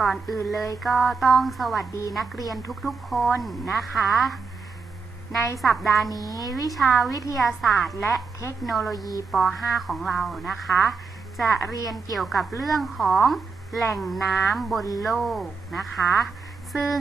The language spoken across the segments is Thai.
ก่อนอื่นเลยก็ต้องสวัสดีนักเรียนทุกๆคนนะคะ ในสัปดาห์นี้วิชาวิทยาศาสตร์ และเทคโนโลยีป .5 ของเรานะคะ จะเรียนเกี่ยวกับเรื่องของแหล่งน้ำบนโลกนะคะ ซึ่ง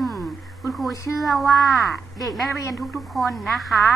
คุณครูเชื่อว่าเด็กนักเรียนทุกๆคนนะคะ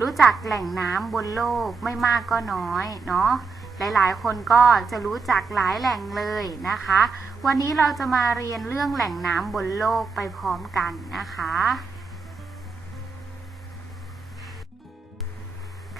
รู้จักแหล่งน้ำบนโลกไม่มากก็น้อยเนาะ หลายๆ คนก็จะรู้จักหลายแหล่งเลยนะคะ วันนี้เราจะมาเรียนเรื่องแหล่งน้ำบนโลกไปพร้อมกันนะคะ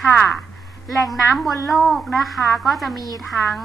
ค่ะ แหล่งน้ำบนโลกนะคะก็จะมีทั้ง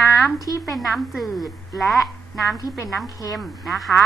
น้ำที่เป็นน้ำจืดและน้ำที่เป็นน้ำเค็มนะคะ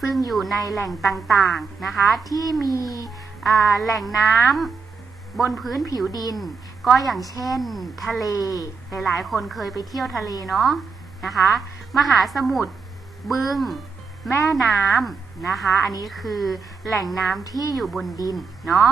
ซึ่งอยู่ในแหล่งต่างๆนะคะที่มีแหล่งน้ำบนพื้นผิวดิน ก็อย่างเช่นทะเล หลายๆ คนเคยไปเที่ยวทะเลเนาะนะคะ มหาสมุทรบึง แม่น้ำนะคะ อันนี้คือแหล่งน้ำที่อยู่บนดินเนาะ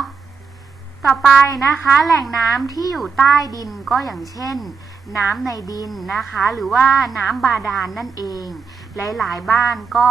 ต่อไปนะคะแหล่งน้ำที่อยู่ใต้ดินก็อย่างเช่น น้ำในดินนะคะ หรือว่าน้ำบาดาลนนั่นเอง หลายๆบ้านก็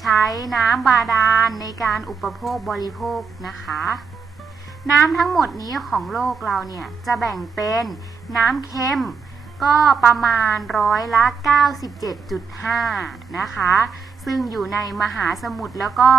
ใช้น้ำบาดาลในการอุปโภคบริโภคนะคะ น้ำทั้งหมดนี้ของโลกเราเนี่ยจะแบ่งเป็นน้ำเค็มก็ประมาณร้อยละ 97.5 นะคะ ซึ่งอยู่ในมหาสมุทรแล้วก็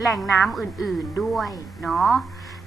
แหล่งน้ำอื่นๆด้วยเนาะ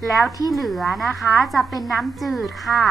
แล้วที่เหลือนะคะจะเป็นน้ำจืดค่ะ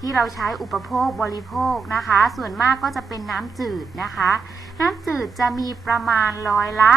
ที่เราใช้อุปโภคบริโภคนะคะ ส่วนมากก็จะเป็นน้ำจืดนะคะ น้ำจืดจะมีประมาณร้อยละ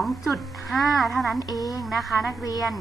2.5 เท่านั้นเองนะคะนักเรียน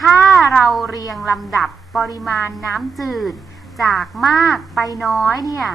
ถ้าเราเรียงลำดับปริมาณน้ำจืด จากมากไปน้อยเนี่ย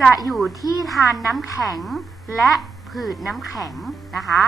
จะอยู่ที่ทานน้ำแข็งและผืดน้ำแข็งนะคะ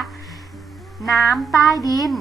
น้ำใต้ดิน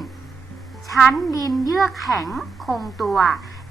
ชั้นดินเยือกแข็งคงตัว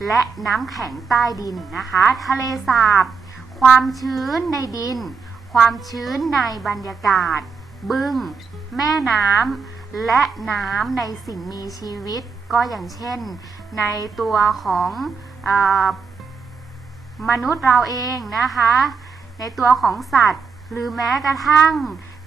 และน้ำแข็งใต้ดินนะคะ ทะเลสาบ ความชื้นในดิน ความชื้นในบรรยากาศ บึ้ง แม่น้ำและน้ำในสิ่งมีชีวิต ก็อย่างเช่นในตัวของอมนุษย์เราเองนะคะ ในตัวของสัตว์ หรือแม้กระทั่ง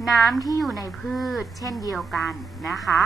น้ำที่อยู่ในพืชเช่นเดียวกันนะคะ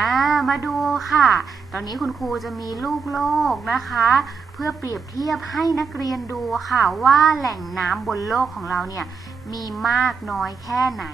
ามาดูค่ะ ตอนนี้คุณครูจะมีลูกโลกนะคะ เพื่อเปรียบเทียบให้นักเรียนดูค่ะว่าแหล่งน้ำบนโลกของเราเนี่ย มีมากน้อยแค่ไหน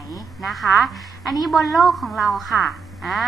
นะคะ อันนี้บนโลกของเราค่ะอ่า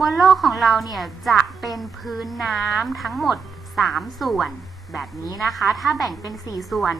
บนโลกของเราเนี่ยจะเป็นพื้นน้ำทั้งหมด 3 ส่วนแบบนี้นะคะ ถ้าแบ่งเป็น 4 ส่วน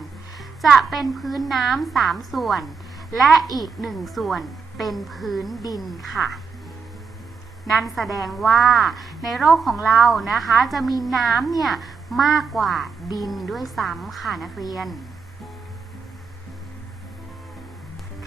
จะเป็นพื้นน้ำ3ส่วน และอีก 1 ส่วนเป็นพื้นดินค่ะ นั่นแสดงว่าในโลกของเรานะคะ จะมีน้ำเนี่ยมากกว่าดินด้วยซ้ำค่ะนักเรียน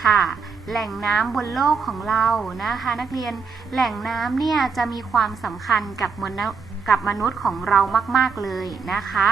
ค่ะ แหล่งน้ำบนโลกของเรานะคะ นักเรียนแหล่งน้ำเนี่ยจะมีความสำคัญกับมนุษย์กับมนุษย์ของเรามาก ๆ เลยนะคะ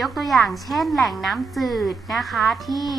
ยกตัวอย่างเช่น แหล่งน้ำจืดนะคะที่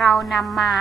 เรานำมา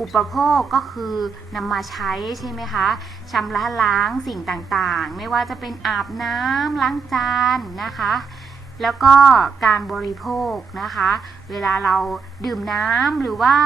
อุปโภคก็คือนำมาใช้ใช่ไหมคะชำระล้างสิ่งต่างๆ ไม่ว่าจะเป็นอาบน้ำล้างจานนะคะ แล้วก็การบริโภคนะคะ เวลาเราดื่มน้ำหรือว่า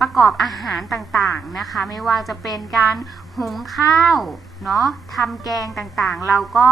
ประกอบอาหารต่างๆนะคะ ไม่ว่าจะเป็นการหุงข้าวเนาะทำแกงต่างๆ เราก็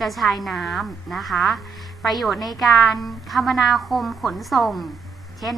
จะใช้น้ำนะคะ ประโยชน์ในการคมนาคมขนส่ง เช่น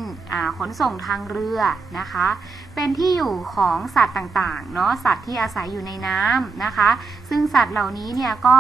ขนส่งทางเรือนะคะ เป็นที่อยู่ของสัตว์ต่างๆเนาะสัตว์ที่อาศัยอยู่ในน้ำนะคะ ซึ่งสัตว์เหล่านี้เนี่ยก็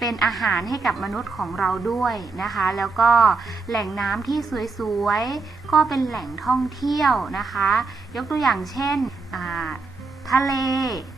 เป็นอาหารให้กับมนุษย์ของเราด้วยนะคะ แล้วก็แหล่งน้ำที่สวยๆ ก็เป็นแหล่งท่องเที่ยวนะคะ ยกตัวอย่างเช่นทะเล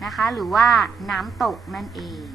นะคะ หรือว่าน้ำตกนั่นเอง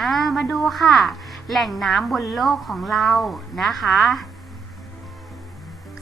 อ่ามาดูค่ะ แหล่งน้ำบนโลกของเรานะคะ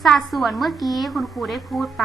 สัดส่วนเมื่อกี้คุณครูได้พูดไป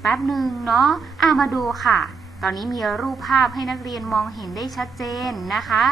แป๊บหนึ่งเนาะอ่ามาดูค่ะ ตอนนี้มีรูปภาพให้นักเรียนมองเห็นได้ชัดเจนนะคะ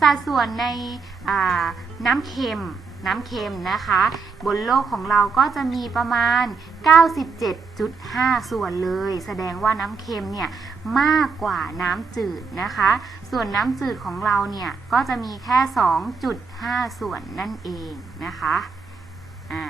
สัดส่วนในน้ำเค็ม น้ำเค็มนะคะ บนโลกของเราก็จะมีประมาณ 97.5 ส่วนเลย แสดงว่าน้ำเค็มเนี่ยมากกว่าน้ำจืดนะคะ ส่วนน้ำจืดของเราเนี่ยก็จะมีแค่ 2.5 ส่วนนั่นเองนะคะอ่า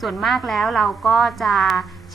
ส่วนมากแล้วเราก็จะ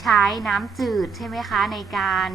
ใช้น้ำจืดใช่ไหมคะในการ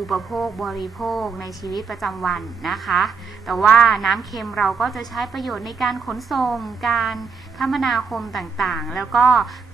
อุปโภคบริโภคในชีวิตประจำวันนะคะ แต่ว่าน้ำเค็มเราก็จะใช้ประโยชน์ในการขนส่ง การคมนาคมต่างๆ แล้วก็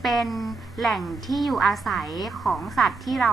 เป็นแหล่งที่อยู่อาศัยของสัตว์ที่เรา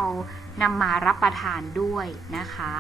นำมารับประทานด้วยนะคะ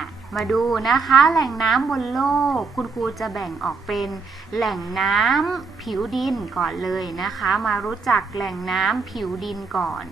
ะมาดูนะคะแหล่งน้ำบนโลก คุณครูจะแบ่งออกเป็นแหล่งน้ำผิวดินก่อนเลยนะคะ มารู้จักแหล่งน้ำผิวดินก่อน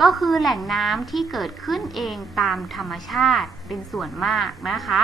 ก็คือแหล่งน้ำที่เกิดขึ้นเองตามธรรมชาติเป็นส่วนมากนะคะ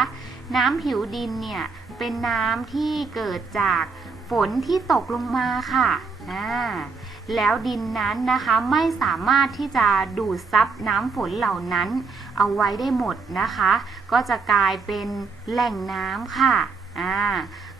น้ำผิวดินเนี่ยเป็นน้ำที่เกิดจากฝนที่ตกลงมาค่ะอ่าแล้วดินนั้นนะคะไม่สามารถที่จะดูดซับน้ำฝนเหล่านั้นเอาไว้ได้หมดนะคะ ก็จะกลายเป็นแหล่งน้ำค่ะอ่า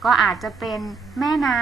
ก็อาจจะเป็นแม่น้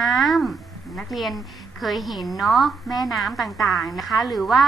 ำนักเรียนเคยเห็นเนาะแม่น้ำต่างๆนะคะ หรือว่า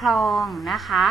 คลองนะคะ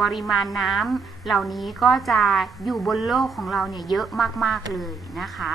ปริมาณน้ำเหล่านี้ก็จะอยู่บนโลกของเราเนี่ยเยอะมาก ๆ เลยนะคะ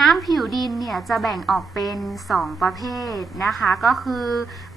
น้ำผิวดินเนี่ยจะแบ่งออกเป็น 2 ประเภทนะคะ ก็คือ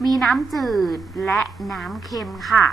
มีน้ำจืดและน้ำเค็มค่ะ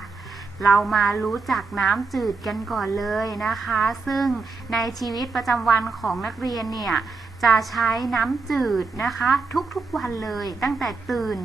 เรามารู้จักน้ำจืดกันก่อนเลยนะคะ ซึ่งในชีวิตประจำวันของนักเรียนเนี่ย จะใช้น้ำจืดนะคะ ทุกๆวันเลยตั้งแต่ตื่น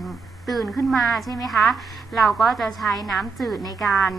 ตื่นขึ้นมาใช่ไหมคะ เราก็จะใช้น้ำจืดในการ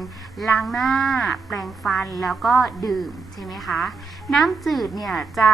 ล้างหน้าแปรงฟันแล้วก็ดื่มใช่ไหมคะ น้ำจืดเนี่ยจะ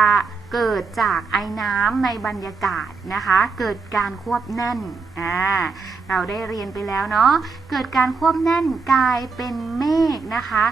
เกิดจากไอ้น้ำในบรรยากาศนะคะ เกิดการควบแน่นอ่าเราได้เรียนไปแล้วเนาะ เกิดการควบแน่นกลายเป็นเมฆนะคะ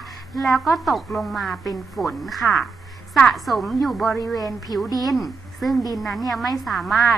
แล้วก็ตกลงมาเป็นฝนค่ะ สะสมอยู่บริเวณผิวดิน ซึ่งดินนั้นเนี่ยไม่สามารถ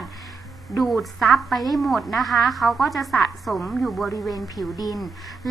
ดูดซับไปได้หมดนะคะ เขาก็จะสะสมอยู่บริเวณผิวดิน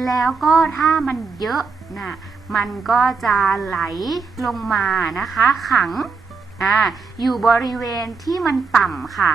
แล้วก็ถ้ามันเยอะนะมันก็จะไหลลงมานะคะ ขังออยู่บริเวณที่มันต่ำค่ะ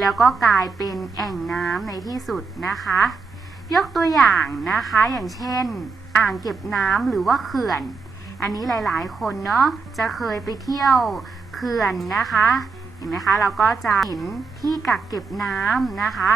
แล้วก็กลายเป็นแอ่งน้ำในที่สุดนะคะ ยกตัวอย่างนะคะ อย่างเช่น อ่างเก็บน้ำหรือว่าเขื่อน อันนี้หลายๆ คนเนาะจะเคยไปเที่ยวเขื่อนนะคะ เห็นไหมคะเราก็จะเห็นที่กักเก็บน้ำนะคะ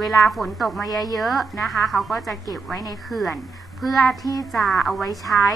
เวลาฝนตกมาเยอะๆนะคะ เขาก็จะเก็บไว้ในเขื่อน เพื่อที่จะเอาไว้ใช้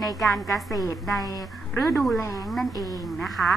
ในการเกษตรในฤดูแล้งนั่นเองนะคะ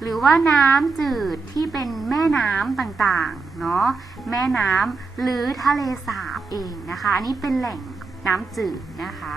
หรือว่าน้ำจืดที่เป็นแม่น้ำต่างๆเนาะแม่น้ำหรือทะเลสาบเองนะคะ อันนี้เป็นแหล่งน้ำจืดนะคะ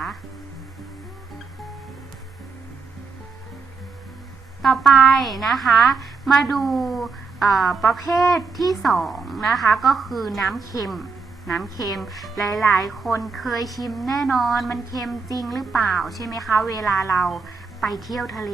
ต่อไปนะคะ มาดูประเภทที่2นะคะก็คือน้ำเค็มน้ำเค็มหลายๆ คนเคยชิมแน่นอนมันเค็มจริงหรือเปล่าใช่ไหมคะเวลาเราไปเที่ยวทะเล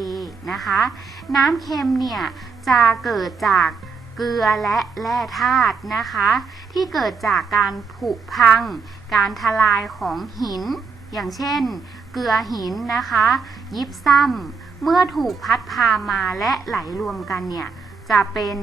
นะคะ น้ำเค็มเนี่ยจะเกิดจากเกลือและแร่ธาตุนะคะ ที่เกิดจากการผุพัง การทลายของหิน อย่างเช่น เกลือหินนะคะ ยิบซ้ำ เมื่อถูกพัดพามาและไหลรวมกันเนี่ยจะเป็น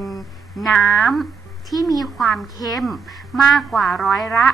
น้ำที่มีความเค็มมากกว่าร้อยละ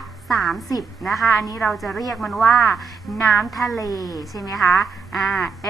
30 นะคะ อันนี้เราจะเรียกมันว่า น้ำทะเลใช่ไหมคะอ่า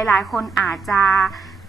หลายๆคนอาจจะ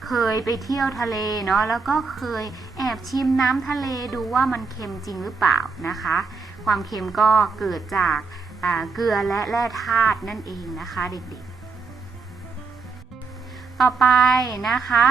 เคยไปเที่ยวทะเลเนาะแล้วก็เคยแอบชิมน้ำทะเลดูว่ามันเค็มจริงหรือเปล่านะคะ ความเค็มก็เกิดจากเกลือและแร่ธาตุนั่นเองนะคะเด็กๆ ต่อไปนะคะ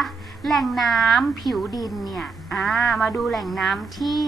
แหล่งน้ำผิวดินเนี่ยามาดูแหล่งน้ำที่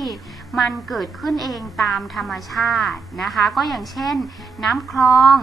มันเกิดขึ้นเองตามธรรมชาตินะคะ ก็อย่างเช่น น้ำคลอง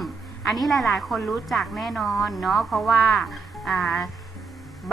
อันนี้หลายๆ คนรู้จักแน่นอนเนาะเพราะว่าอ่า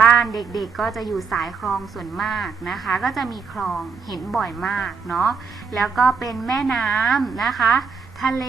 บ้านเด็กๆก็จะอยู่สายคลองส่วนมากนะคะ ก็จะมีคลองเห็นบ่อยมากเนาะแล้วก็เป็นแม่น้ำนะคะ ทะเล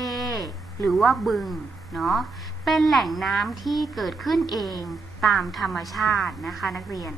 หรือว่าบึงเนาะเป็นแหล่งน้ำที่เกิดขึ้นเอง ตามธรรมชาตินะคะนักเรียน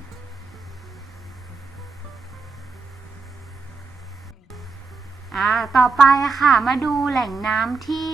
อ่าต่อไปค่ะมาดูแหล่งน้ำที่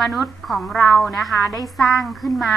มนุษย์ของเรานะคะได้สร้างขึ้นมา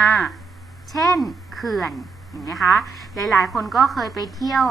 เช่นเขื่อนนไหมคะหลายๆ คนก็เคยไปเที่ยว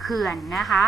เขื่อนนะคะ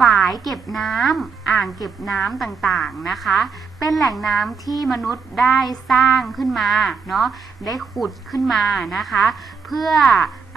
ฝายเก็บน้ำอ่างเก็บน้ำต่างๆนะคะ เป็นแหล่งน้ำที่มนุษย์ได้สร้างขึ้นมาเนาะได้ขุดขึ้นมานะคะ เพื่อ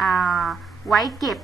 อไว้เก็บ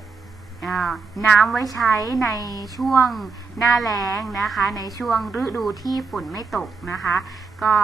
น้ำไว้ใช้ในช่วงหน้าแล้งนะคะ ในช่วงฤดูที่ฝนไม่ตกนะคะ ก็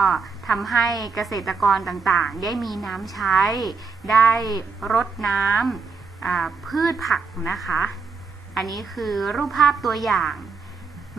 ทำให้เกษตรกรต่างๆ ได้มีน้ำใช้ ได้รดน้ำอ่าพืชผักนะคะ อันนี้คือรูปภาพตัวอย่าง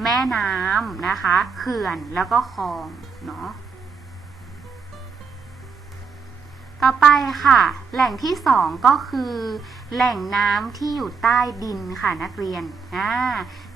แม่น้ำนะคะ เขื่อนแล้วก็คลองเนาะต่อไปค่ะ แหล่งที่สองก็คือ แหล่งน้ำที่อยู่ใต้ดินค่ะนักเรียนอ่า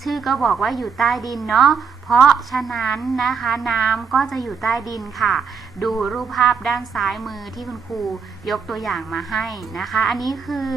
ชื่อก็บอกว่าอยู่ใต้ดินเนาะเพราะฉะนั้นนะคะน้ำก็จะอยู่ใต้ดินค่ะ ดูรูปภาพด้านซ้ายมือที่คุณครูยกตัวอย่างมาให้นะคะ อันนี้คือ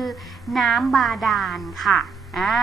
น้ำบาดาลค่ะ อ่า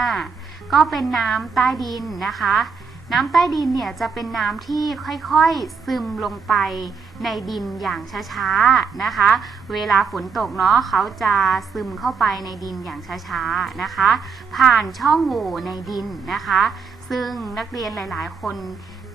ก็เป็นน้ำใต้ดินนะคะ น้ำใต้ดินเนี่ยจะเป็นน้ำที่ค่อยๆซึมลงไปในดินอย่างช้าๆนะคะ เวลาฝนตกเนาะเขาจะซึมเข้าไปในดินอย่างช้าๆนะคะ ผ่านช่องโหว่ในดินนะคะ ซึ่งนักเรียนหลายๆ คน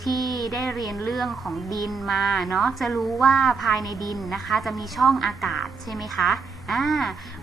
ที่ได้เรียนเรื่องของดินมาเนาะจะรู้ว่าภายในดินนะคะ จะมีช่องอากาศใช่ไหมคะ อ่า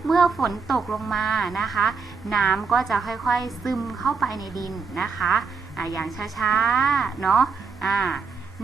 เมื่อฝนตกลงมานะคะ น้ำก็จะค่อยๆซึมเข้าไปในดินนะคะอ่าอย่างช้าๆเนาะอ่า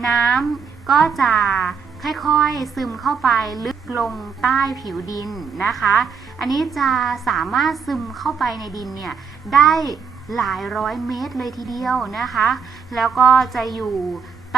น้ำก็จะค่อยๆซึมเข้าไปลึกลงใต้ผิวดินนะคะ อันนี้จะสามารถซึมเข้าไปในดินเนี่ยได้หลายร้อยเมตรเลยทีเดียวนะคะ แล้วก็จะอยู่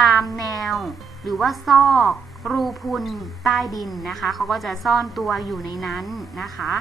ตามแนวหรือว่าซอก รูพุนใต้ดินนะคะ เขาก็จะซ่อนตัวอยู่ในนั้นนะคะ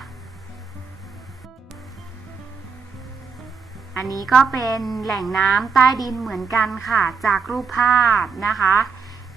อันนี้ก็เป็นแหล่งน้ำใต้ดินเหมือนกันค่ะ จากรูปภาพนะคะ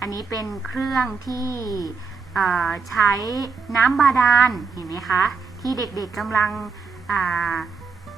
อันนี้เป็นเครื่องที่ใช้น้ำบาดาลเห็นไหมคะ ที่เด็กๆกำลัง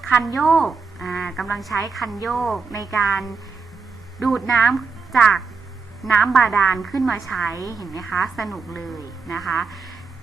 คันโยกอ่ากำลังใช้คันโยกในการดูดน้ำจาก น้ำบาดาลขึ้นมาใช้เห็นไหมคะ สนุกเลยนะคะ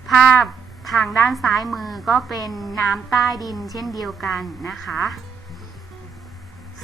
ภาพทางด้านซ้ายมือก็เป็นน้ำใต้ดินเช่นเดียวกันนะคะ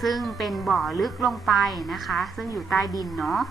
ซึ่งเป็นบ่อลึกลงไปนะคะ ซึ่งอยู่ใต้ดินเนาะ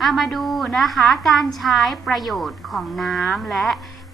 อามาดูนะคะการใช้ประโยชน์ของน้ำและ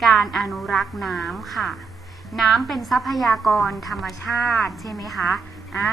การอนุรักษ์น้ำค่ะ น้ำเป็นทรัพยากรธรรมชาติใช่ไหมคะอ่า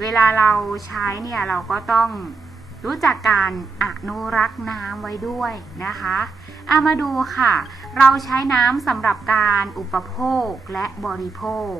เวลาเราใช้เนี่ยเราก็ต้องรู้จักการอนุรักษ์น้ำไว้ด้วยนะคะอามาดูค่ะ เราใช้น้ำสำหรับการอุปโภคและบริโภค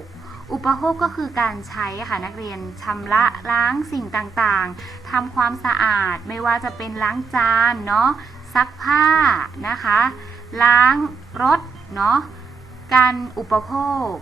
อุปโภคก็คือการใช้ค่ะนักเรียนชำระล้างสิ่งต่างๆทำความสะอาดไม่ว่าจะเป็นล้างจานเนาะซักผ้านะคะ ล้างรถเนาะการอุปโภค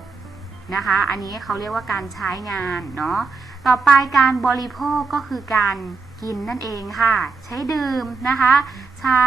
นะคะ อันนี้เขาเรียกว่าการใช้งานเนาะ ต่อไปการบริโภคก็คือการกินนั่นเองค่ะ ใช้ดื่มนะคะ ใช้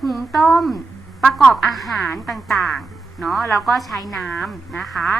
หุงต้มประกอบอาหารต่างๆเนาะแล้วก็ใช้น้ำนะคะ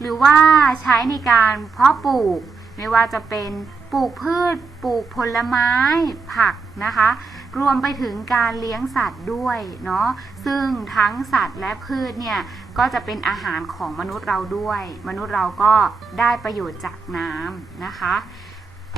หรือว่าใช้ในการเพาะปลูก ไม่ว่าจะเป็นปลูกพืช ปลูกผลไม้ผักนะคะ รวมไปถึงการเลี้ยงสัตว์ด้วยเนาะซึ่งทั้งสัตว์และพืชเนี่ยก็จะเป็นอาหารของมนุษย์เราด้วย มนุษย์เราก็ได้ประโยชน์จากน้ำนะคะ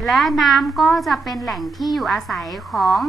และน้ำก็จะเป็นแหล่งที่อยู่อาศัยของ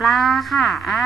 ปลาค่ะ อ่า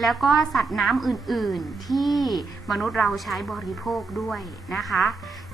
แล้วก็สัตว์น้ำอื่นๆที่มนุษย์เราใช้บริโภคด้วยนะคะ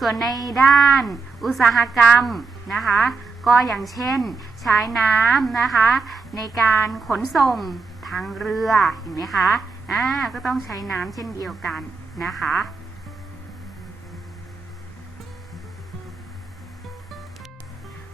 ส่วนในด้านอุตสาหกรรมนะคะ ก็อย่างเช่นใช้น้ำนะคะ ในการขนส่งทางเรือเห็นไหมคะอ่าก็ต้องใช้น้ำเช่นเดียวกันนะคะ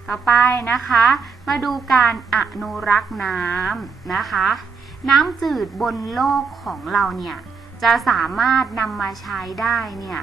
ต่อไปนะคะ มาดูการอนุรักษ์น้ำนะคะ น้ำจืดบนโลกของเราเนี่ย จะสามารถนำมาใช้ได้เนี่ย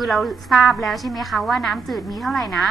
คือเราทราบแล้วใช่ไหมคะว่าน้ำจืดมีเท่าไหร่นะ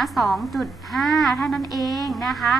2.5เท่านั้นเองนะคะ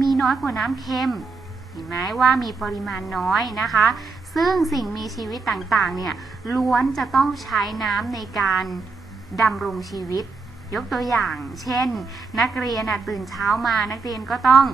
มีน้อยกว่าน้ำเค็ม เห็นไหมว่ามีปริมาณน้อยนะคะ ซึ่งสิ่งมีชีวิตต่างๆ เนี่ยล้วนจะต้องใช้น้ำในการดำรงชีวิต ยกตัวอย่าง เช่น นักเรียนน่ะตื่นเช้ามานักเรียนก็ต้อง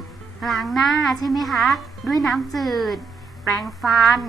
ล้างหน้าใช่ไหมคะ ด้วยน้ำจืด แปรงฟัน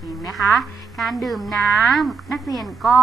เห็นไหมคะ การดื่มน้ำนักเรียนก็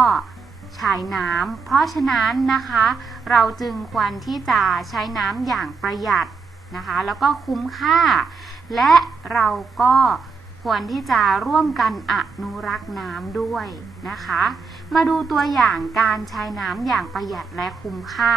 ใช้น้ำ เพราะฉะนั้นนะคะ เราจึงควรที่จะใช้น้ำอย่างประหยัดนะคะ แล้วก็คุ้มค่า และเราก็ควรที่จะร่วมกันอนุรักษ์น้ำด้วยนะคะ มาดูตัวอย่างการใช้น้ำอย่างประหยัดและคุ้มค่า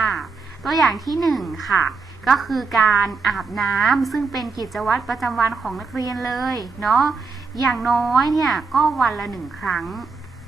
ตัวอย่างที่หนึ่งค่ะ ก็คือการอาบน้ำซึ่งเป็นกิจวัตรประจำวันของนักเรียนเลยเนาะอย่างน้อยเนี่ยก็วันละหนึ่งครั้ง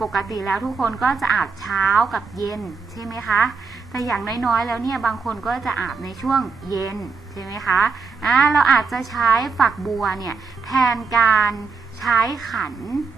ปกติแล้วทุกคนก็จะอาบเช้ากับเย็นใช่ไหมคะแต่อย่างน้อยๆ แล้วเนี่ยบางคนก็จะอาบในช่วงเย็นใช่ไหมคะอ่าเราอาจจะใช้ฝักบัวเนี่ยแทนการใช้ขัน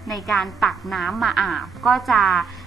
ในการตักน้ำมาอาบ ก็จะ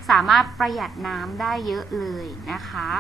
สามารถประหยัดน้ำได้เยอะเลยนะคะ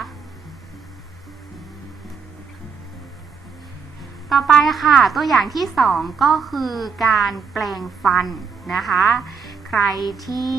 ต่อไปค่ะตัวอย่างที่ 2 ก็คือการแปลงฟันนะคะ ใครที่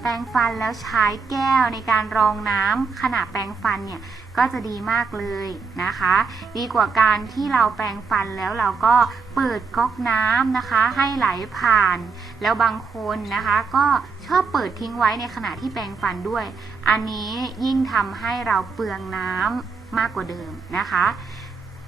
แปรงฟันแล้วใช้แก้วในการรองน้ำขณะแปรงฟันเนี่ยก็จะดีมากเลยนะคะ ดีกว่าการที่เราแปรงฟันแล้วเราก็เปิดก๊อกน้ำนะคะ ให้ไหลผ่าน แล้วบางคนนะคะ ก็ชอบเปิดทิ้งไว้ในขณะที่แปรงฟันด้วย อันนี้ยิ่งทำให้เราเปลืองน้ำมากกว่าเดิมนะคะ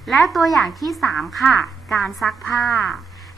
และตัวอย่างที่ 3 ค่ะ การซักผ้า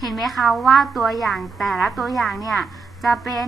เห็นไหมคะว่าตัวอย่างแต่ละตัวอย่างเนี่ย จะเป็น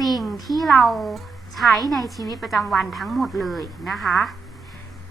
สิ่งที่เราใช้ในชีวิตประจำวันทั้งหมดเลยนะคะ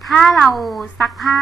ถ้าเราซักผ้า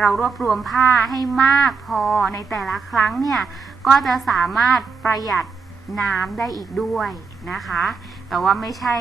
เรารวบรวมผ้าให้มากพอในแต่ละครั้งเนี่ย ก็จะสามารถประหยัดน้ำได้อีกด้วยนะคะ แต่ว่าไม่ใช่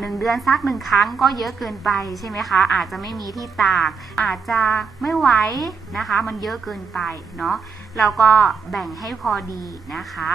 หนึ่งเดือนซักหนึ่งครั้งก็เยอะเกินไปใช่ไหมคะ อาจจะไม่มีที่ตาก อาจจะไม่ไหวนะคะ มันเยอะเกินไปเนาะเราก็แบ่งให้พอดีนะคะ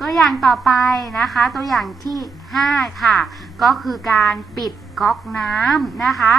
ตัวอย่างต่อไปนะคะ ตัวอย่างที่ 5 ค่ะ ก็คือการปิดก๊อกน้ำนะคะ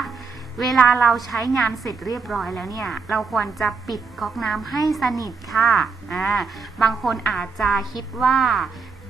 เวลาเราใช้งานเสร็จเรียบร้อยแล้วเนี่ย เราควรจะปิดก๊อกน้ำให้สนิทค่ะอ่าบางคนอาจจะคิดว่า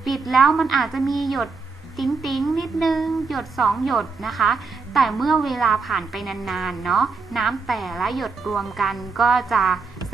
ปิดแล้วมันอาจจะมีหยดติ้งติ้งนิดนึง หยด 2 หยดนะคะ แต่เมื่อเวลาผ่านไปนานๆเนาะน้ำแต่ละหยดรวมกันก็จะ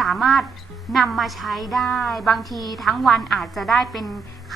สามารถนำมาใช้ได้ บางทีทั้งวันอาจจะได้เป็น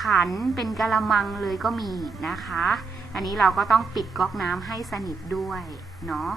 ขันเป็นกะละมังเลยก็มีนะคะ อันนี้เราก็ต้องปิดก๊อกน้ำให้สนิทด้วยเนาะ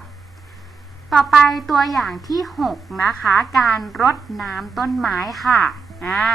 ต่อไปตัวอย่างที่ 6 นะคะ การรดน้ำต้นไม้ค่ะอ่า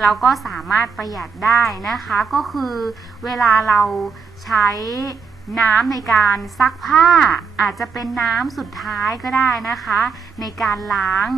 เราก็สามารถประหยัดได้นะคะ ก็คือเวลาเราใช้น้ำในการซักผ้า อาจจะเป็นน้ำสุดท้ายก็ได้นะคะ ในการล้าง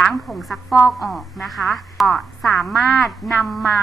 ล้างผงซักฟอกออกนะคะก็สามารถนำมา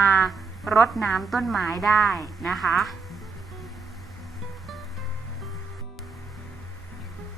รดน้ำต้นไม้ได้นะคะ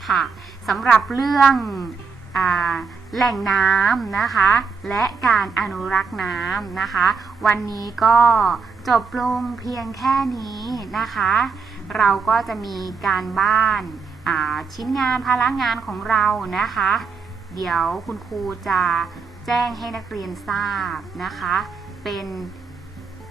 ค่ะสำหรับเรื่องอแหล่งน้ำนะคะ และการอนุรักษ์น้ำนะคะ วันนี้ก็จบลงเพียงแค่นี้นะคะ เราก็จะมีการบ้านชิ้นงานภาระงานของเรานะคะ เดี๋ยวคุณครูจะแจ้งให้นักเรียนทราบนะคะ เป็น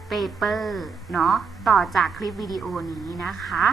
เปเปอร์เนาะต่อจากคลิปวิดีโอนี้นะคะ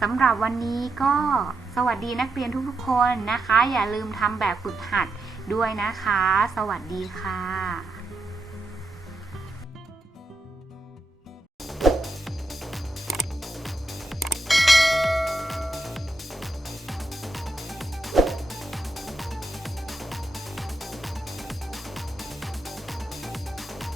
สำหรับวันนี้ก็สวัสดีนักเรียนทุกๆคนนะคะ อย่าลืมทำแบบฝึกหัดด้วยนะคะ สวัสดีค่ะ